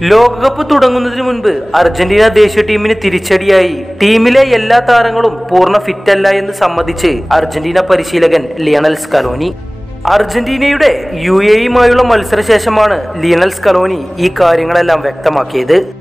ലോകകപ്പ് തുടങ്ങുന്നതിന് മുൻപ് അർജന്റീന ദേശീയ ടീമിന് തിരിച്ചടിയായി. ടീമിലെ എല്ലാ താരങ്ങളും പൂർണ ഫിറ്റല്ല എന്ന് സമ്മതിച്ച് അർജന്റീന പരിശീലകൻ ലിയണൽ സ്കലോനി. അർജന്റീനയുടെ യു എയുമായുള്ള മത്സരശേഷമാണ് ലിയണൽ സ്കലോനി ഈ കാര്യങ്ങളെല്ലാം വ്യക്തമാക്കിയത്.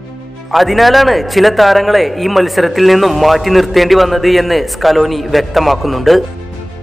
അതിനാലാണ് ചില താരങ്ങളെ ഈ മത്സരത്തിൽ നിന്നും മാറ്റി നിർത്തേണ്ടി വന്നത് എന്ന് സ്കലോനി വ്യക്തമാക്കുന്നുണ്ട്.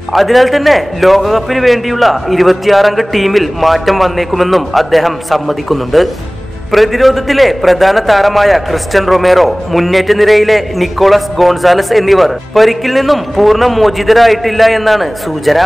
അതിനാൽ തന്നെ ലോകകപ്പിന് വേണ്ടിയുള്ള ഇരുപത്തിയാറംഗ ടീമിൽ മാറ്റം വന്നേക്കുമെന്നും അദ്ദേഹം സമ്മതിക്കുന്നുണ്ട്. പ്രതിരോധത്തിലെ പ്രധാന താരമായ ക്രിസ്റ്റ്യൻ റൊമേറോ മുന്നേറ്റ നിരയിലെ നിക്കോളസ് ഗോൺസാലസ് എന്നിവർ പരിക്കിൽ നിന്നും പൂർണ മോചിതരായിട്ടില്ല എന്നാണ് സൂചന.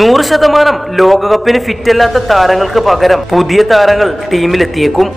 നൂറ് ശതമാനം ലോകകപ്പിന് ഫിറ്റല്ലാത്ത താരങ്ങൾക്ക് പകരം പുതിയ താരങ്ങൾ ടീമിലെത്തിയേക്കും.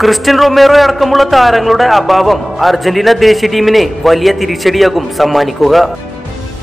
ക്രിസ്റ്റ്യൻ റൊമേറോ അടക്കമുള്ള താരങ്ങളുടെ അഭാവം അർജന്റീന ദേശീയ ടീമിനെ വലിയ തിരിച്ചടിയാകും സമ്മാനിക്കുക.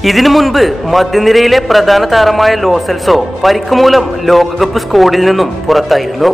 ഇതിനു മുൻപ് മധ്യനിരയിലെ പ്രധാന താരമായ ലോസെൽസോ പരിക്കുമൂലം ലോകകപ്പ് സ്കോഡിൽ നിന്നും പുറത്തായിരുന്നു.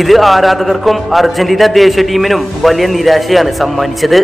ഇത് ആരാധകർക്കും അർജന്റീന ദേശീയ ടീമിനും വലിയ നിരാശയാണ് സമ്മാനിച്ചത്.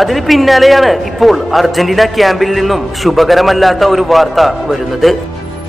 അതിന് പിന്നാലെയാണ് ഇപ്പോൾ അർജന്റീന ക്യാമ്പിൽ നിന്നും ശുഭകരമല്ലാത്ത ഒരു വാർത്ത വരുന്നത്.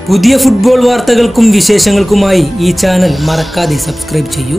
പുതിയ ഫുട്ബോൾ വാർത്തകൾക്കും വിശേഷങ്ങൾക്കുമായി ഈ ചാനൽ മറക്കാതെ സബ്സ്ക്രൈബ് ചെയ്യൂ.